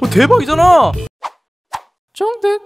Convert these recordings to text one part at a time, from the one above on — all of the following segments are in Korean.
어, 대박이잖아. 정득.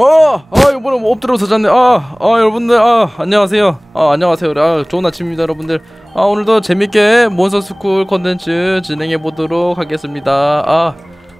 아, 아 이번에 뭐 엎드려서 잤네. 아, 아 여러분들, 아 안녕하세요. 아 안녕하세요. 아 좋은 아침입니다, 여러분들. 아 오늘도 재밌게 monster school 컨텐츠 진행해 보도록 하겠습니다. 아,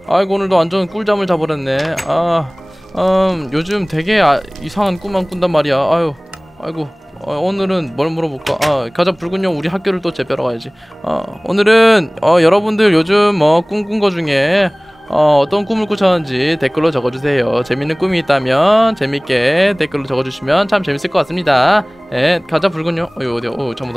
아이고 오늘도 완전 꿀잠을 자버렸네. 아, 음 요즘 되게 아, 이상한 꿈만 꾼단 말이야. 아유, 아이고. 어, 오늘은 뭘 물어볼까? 아, 가자 붉은 용 우리 학교를 또 재배러 가야지. 어, 오늘은 어, 여러분들 요즘 뭐 꿈꾼 거 중에 어, 어떤 꿈을 꾸셨는지 댓글로 적어주세요. 재밌는 꿈이 있다면 재밌게 댓글로 적어주시면 참 재밌을 것 같습니다. 에, 가자 붉은 용. 어이 어디? 어 잘못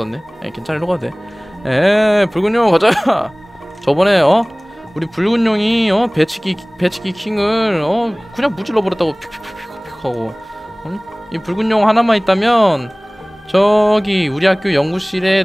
왔네. 에, 괜찮아 이러 가도 돼. 에, 붉은 용 가자. 저번에 어 우리 붉은 용이 어 배치기 배치기 킹을 어 그냥 무질러 버렸다고 픽픽픽픽 하고. 응? 이 붉은 용 하나만 있다면 저기 우리 학교 연구실의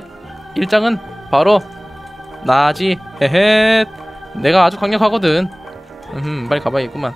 일장은 바로 나지. 헤헤. 내가 아주 강력하거든. 음 빨리 가봐야겠구만.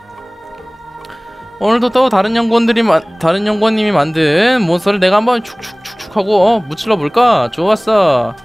오늘도 또 다른 연구원들이 마, 다른 연구원님이 만든 몬스터를 내가 한번 축축축축 하고 어, 무찔러 볼까? 좋았어.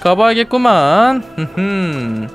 가봐야겠구만. 흠흠.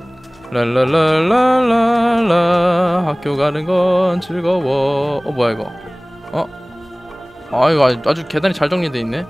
랄랄랄랄랄라. 학교 가는 건 즐거워. 어 뭐야 이거? 어? 아유 아주, 아주 계단이 잘 정리돼 있네.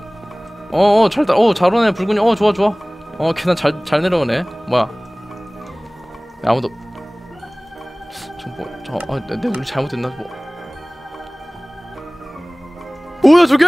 어어 잘다 어잘 오네 붉은이 어 좋아 좋아. 어 계단 잘 잘 내려오네. 뭐야? 야, 아무도 저뭐저 아, 내, 내 눈이 잘못됐나 뭐. 뭐야 저게?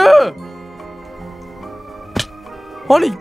아니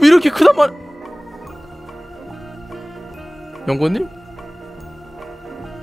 왜 이렇게 크단 말? 연구님?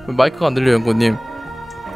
왜 마이크가 안 들려 연구님?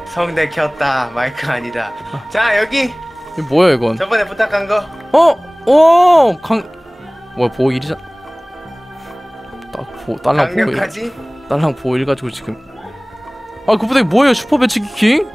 성대 켰다 마이크 아니다 자 여기 이 뭐야 이건? 저번에 부탁한 거 어? 어! 강 뭐야 보호 1이잖아 딱 보, 딸랑 보호 1 강력하지? 딸랑 보호 1 가지고 지금 아 그보다 뭐예요 슈퍼 배치기 킹?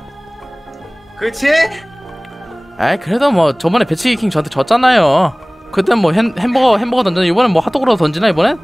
그치? 에이 그래도 뭐 저번에 배치기 킹 저한테 졌잖아요 그땐 뭐 햄, 햄버거 햄버거 던졌는데 이번엔 뭐 핫도그로 던지나 이번엔?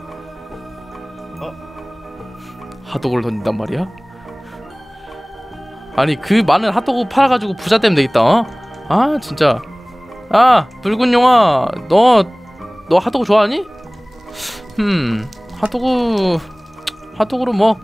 어? 핫도그를 던진단 말이야? 아니 그 많은 핫도그 팔아가지고 부자 되면 되겠다 어? 아 진짜 아 붉은 용아 너너 핫도그 좋아하니? 음 핫도그 핫도그로 뭐?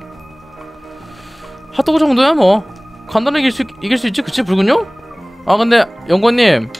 핫도그 정도야 뭐. 간단하게 이길 수, 이길 수 있지? 그치 붉은 용? 아 근데 연구원님.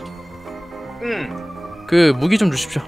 응. 그 무기 좀 주십시오.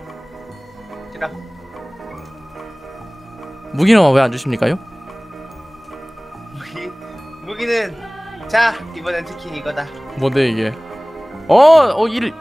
싫어 무기는 왜 안 주십니까요? 무기? 무기는 자 이번엔 특히 이거다. 뭔데 이게? 어! 어 1,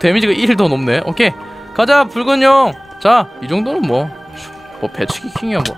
데미지가 1더 높네. 오케이. 가자 붉은 용자 이 정도는 뭐뭐 배치기 킹이야 뭐.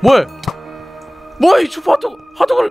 뭐해? 뭐야 이 슈퍼 핫도그 핫도그를.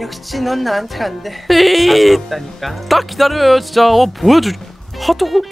역시 넌 나한테 안돼. 에이. 없다니까. 딱 기다려요 진짜. 어 뭐야 저 핫도그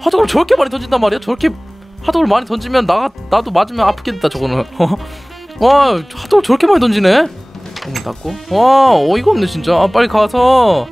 핫도그를 저렇게 많이 던진단 말이야? 저렇게 핫도그를 많이 던지면 나 나도 맞으면 아프겠다 저거는. 와 핫도그 저렇게 많이 던지네? 문 닫고? 와 어이가 없네 진짜. 아, 빨리 가서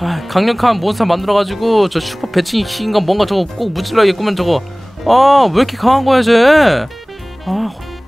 아, 강력한 몬스터 만들어가지고 저 슈퍼 배칭이 킹인가 뭔가 저거 꼭 무찔러야겠구만 저거. 아왜 이렇게 강한 거야 쟤아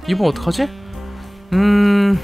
이번 어떡하지? 음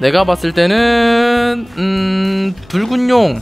내가 봤을 때는 음 붉은 용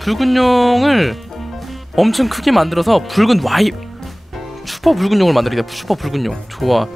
붉은 용을 엄청 크게 만들어서 붉은 와이 슈퍼 붉은 용을 만들겠다 슈퍼 붉은 용. 좋아.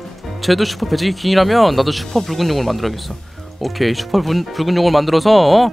쟤도 슈퍼 배치기 king이라면 나도 슈퍼 붉은 용을 만들어야겠어. 오케이. 슈퍼 붉, 붉은 용을 만들어서 어?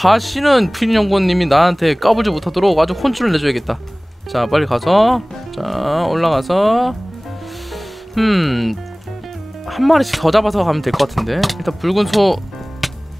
다시는 피린 연구원님이 나한테 까불지 못하도록 아주 혼쭐을 내줘야겠다. 자 빨리 가서 자 올라가서 음한 마리씩 더 잡아서 가면 될 것 같은데. 일단 붉은 소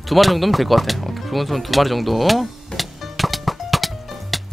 두 마리 정도면 될 것 같아. 오케이 붉은 소는 두 마리 정도.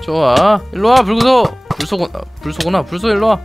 좋아. 일로와 불구소. 불소구 아, 불소구나. 불소 일로와.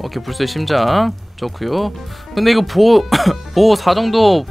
오케이 불소의 심장. 좋고요. 근데 이거 보호 보호 4 정도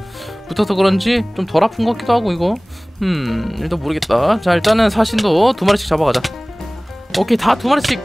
붙어서 그런지 좀 덜 아픈 것 같기도 하고 이거 음 일단 모르겠다. 자 일단은 사신도 두 마리씩 잡아가자. 오케이 다 두 마리씩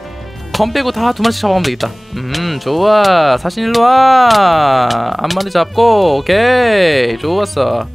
검 빼고 다 두 마리씩 잡아가면 되겠다. 음 좋아. 사신 일로와. 한 마리 잡고 오케이. 좋았어.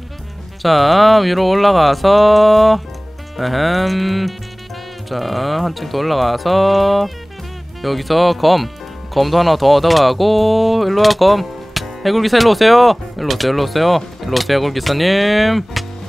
자 위로 올라가서 음자 한층 더 올라가서 여기서 검. 검도 하나 더 얻어가고 일로와 검. 해골기사 일로 오세요. 일로 오세요 일로 오세요. 일로 오세요 해골기사님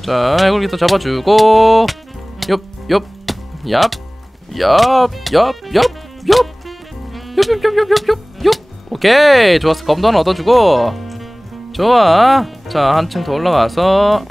자 해골기사 잡아주고. 뿅뿅뿅뿅뿅뿅 오케이 좋았어. 검도 하나 얻어주고. 좋아. 자 한층 더 올라가서.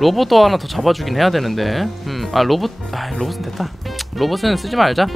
로봇도 하나 더 잡아주긴 해야 되는데. 음아 로봇 아 로봇은 됐다. 로봇은 쓰지 말자.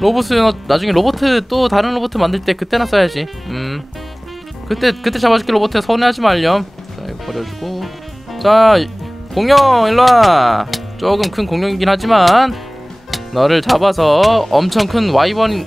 로봇은 어, 나중에 로봇 또 다른 로봇 만들 때 그때나 써야지. 음. 그때 그때 잡아줄게 로봇. 서운해하지 말렴. 자 이거 버려주고 자 공룡 일로와. 조금 큰 공룡이긴 하지만 너를 잡아서 엄청 큰 와이번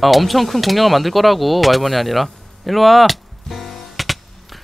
아 엄청 큰 공룡을 만들 거라고 wyvern이 아니라. 일로와.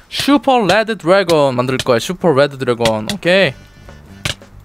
super red dragon 만들 거야 super red dragon. 오케이.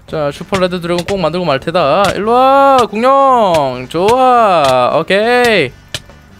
자 super red dragon 꼭 만들고 말 테다. 일로와 공룡. 좋아. 오케이.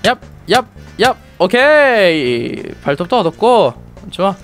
얍얍얍. 오케이. 발톱도 얻었고. 좋아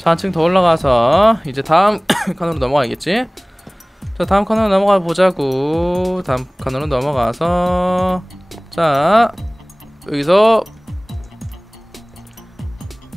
자 한층 더 올라가서 이제 다음 칸으로 넘어가겠지? 자 다음 칸으로 넘어가 보자고. 다음 칸으로 넘어가서 자 여기서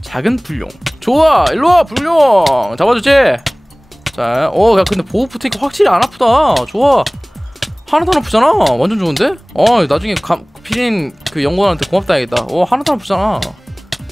작은 불룡. 좋아! 일로와 불룡! 잡아주지? 자 어 야 근데 보호 붙으니까 확실히 안 아프다. 좋아. 하나도 안 아프잖아. 완전 좋은데? 어 나중에 감, 피린 그 연구원한테 고맙다 야겠다. 어 하나도 안 아프잖아.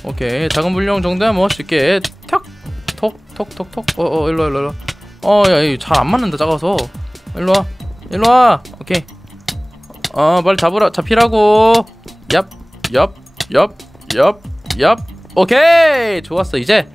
오케이. 작은 불룡 정도야 뭐 쉽게. 턱 톡톡톡톡 어어 일로와 일로와 어야 잘 안 맞는다 작아서. 일로와 일로와. 오케이. 어 빨리 잡으라 잡히라고. 얍얍얍얍얍. 오케이! 좋았어 이제.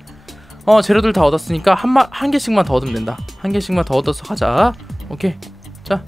어 재료들 다 얻었으니까 한마 한 개씩만 더 얻으면 된다. 한 개씩만 더 얻어서 가자. 오케이. 자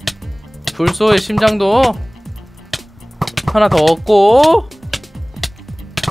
불소의 심장도 하나 더 얻고.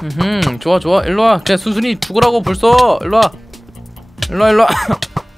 음 좋아 좋아. 일로와. 그냥 순순히 죽으라고 불소. 일로와 일로와 일로와.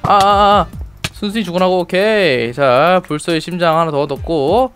아아아. 아, 아. 순순히 죽으라고 오케이. 자 불소의 심장 하나 더 얻었고.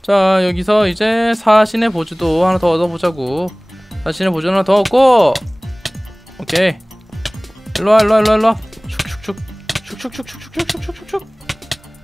자 여기서 이제 사신의 보주도 하나 더 얻어보자고. 사신의 보주 하나 더 얻고. 오케이. 일로와 일로와 일로와 일로와. 슉슉슉 슉슉슉슉슉슉슉슉슉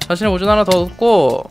사신의 보주 하나 더 얻고.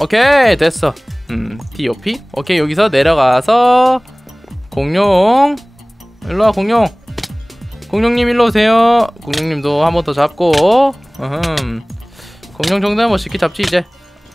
오케이 됐어. 음 DOP 오케이 여기서 내려가서 공룡. 일로와 공룡 공룡님 일로 오세요. 공룡님도 한 번 더 잡고. 으흠. 공룡 정도야 뭐 쉽게 잡지 이제.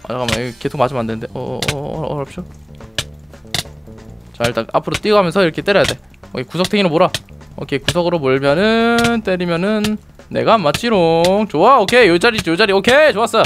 아 잠깐만 여기 계속 맞으면 안 되는데. 어 어 어 어, 어렵죠 자 일단 앞으로 뛰어가면서 이렇게 때려야 돼. 오케이 구석탱이로 몰아. 오케이 구석으로 몰면은 때리면은 내가 안 맞지롱. 좋아 오케이. 요 자리 요 자리. 오케이 좋았어.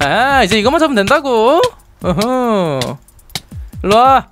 아 이제 이것만 잡으면 된다고. 어허 일로와.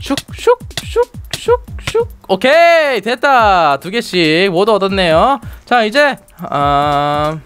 슉슉슉슉 슉. 오케이 됐다. 두 개씩 모두 얻었네요. 자 이제 아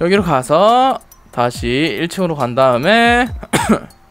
여기로 가서 다시 1층으로 간 다음에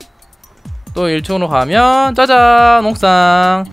또 1층으로 가면 짜잔 옥상.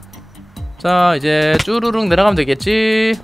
자 이제 쭈루룩 내려가면 되겠지?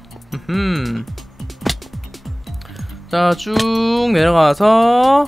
자쭉 내려가서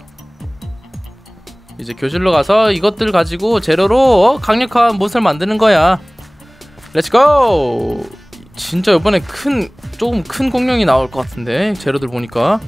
이제 교실로 가서 이것들 가지고 재료로 강력한 monster를 만드는 거야 let's go 진짜 이번에 큰 조금 큰 공룡이 나올 것 같은데 재료들 보니까.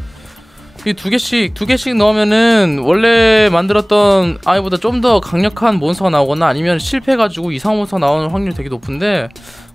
이 두 개씩 두 개씩 넣으면은 원래 만들었던 아이보다 좀 더 강력한 monster가 나오거나 아니면 실패해가지고 이상한 몬스터 나오는 확률이 되게 높은데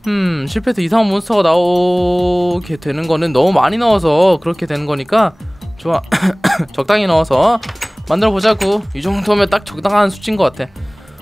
음 실패해서 이상한 monster가 나오게 되는 거는 너무 많이 넣어서 그렇게 되는 거니까 좋아. 적당히 넣어서 만들어 보자고. 이 정도면 딱 적당한 수치인 것 같아.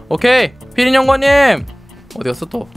오케이 피린 연구원님! 어디 갔어 또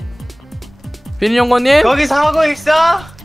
피린 연구원님? 거기서 하고 있어?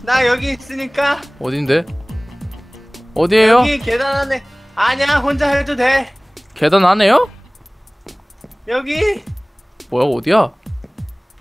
나 여기 있으니까. 어딘데? 어디에요? 여기 계단 안에. 아니야 혼자 해도 돼. 계단 안에요? 여기. 뭐야 어디야?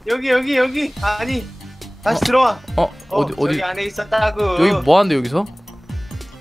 여기 여기 여기. 아니 다시 들어와. 어 어, 어디 어디? 안에 있었다고. 여기 뭐 하는데 여기서?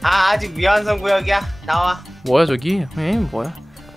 아 아직 미완성 구역이야. 나와. 뭐야 저기? 에이 뭐야.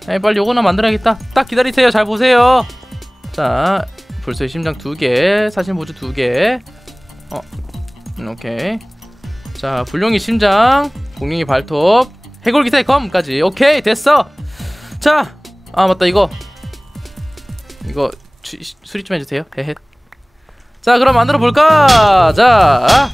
에이 빨리 요거나 만들어야겠다. 딱 기다리세요. 잘 보세요. 자 불소의 심장 두개 사신 보주 두개. 어 음, 오케이. 자 불룡이 심장 공룡이 발톱 해골 기사의 검까지. 오케이 됐어. 자 아 맞다 이거. 이거 주, 수리 좀 해주세요. 자 그럼 만들어 볼까? 자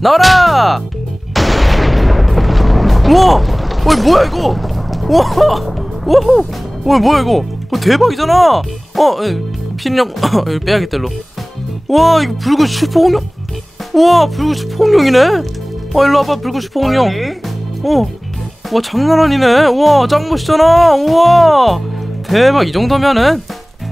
나와라! 우와! 어이 뭐야 이거? 우와! 우와 어이 뭐야 이거? 어, 대박이잖아! 어피 는형 여기 빼야겠다 일로. 와 이거 붉은 슈퍼공룡? 우와 붉은 슈퍼공룡이네? 어 일로 와봐 붉은 슈퍼공룡. 아니? 어, 와 장난 아니네. 와, 짱 멋있잖아. 우와, 대박 이 정도면은.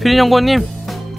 피린 연구원님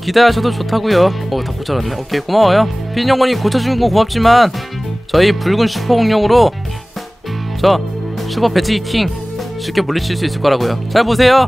기대하셔도 좋다고요. 어다 고쳐놨네. 오케이 고마워요. 피린 연구원님 고쳐준 건 고맙지만 저희 붉은 슈퍼 공룡으로 저 슈퍼 배치기 킹 쉽게 물리칠 수 있을 거라고요. 잘 보세요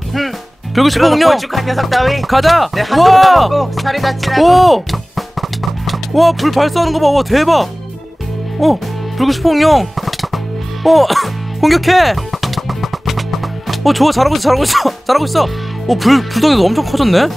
흠. 붉은 슈퍼 그런 공룡 걸쭉한 녀석 따위. 가자 내 한도 와 먹고 살이 다치라고. 오! 와, 불 발사하는 거 봐. 와, 대박. 어, 붉은 슈퍼공룡. 어, 공격해. 어, 좋아. 잘하고 있어. 잘하고 있어. 잘하고 있어. 어, 불 불덩이도 엄청 커졌네.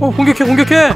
어, 공격해. 공격해.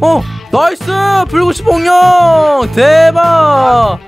어, nice. 붉은 슈퍼공룡. 대박.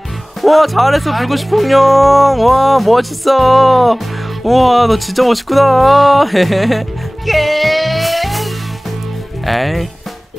와, 잘했어. 붉은 슈퍼공룡. 와, 멋있어. 와, 너 진짜 멋있구나. 에이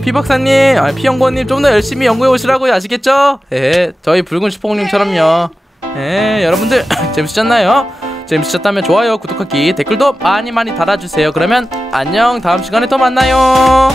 피 박사님, 아, 피 연구원님 좀 더 열심히 연구해 오시라고요 아시겠죠? 예, 저희 붉은 슈퍼공룡처럼요. 예, 여러분들 재밌으셨나요? 재밌으셨다면 좋아요, 구독하기, 댓글도 많이 많이 달아주세요. 그러면 안녕, 다음 시간에 또 만나요.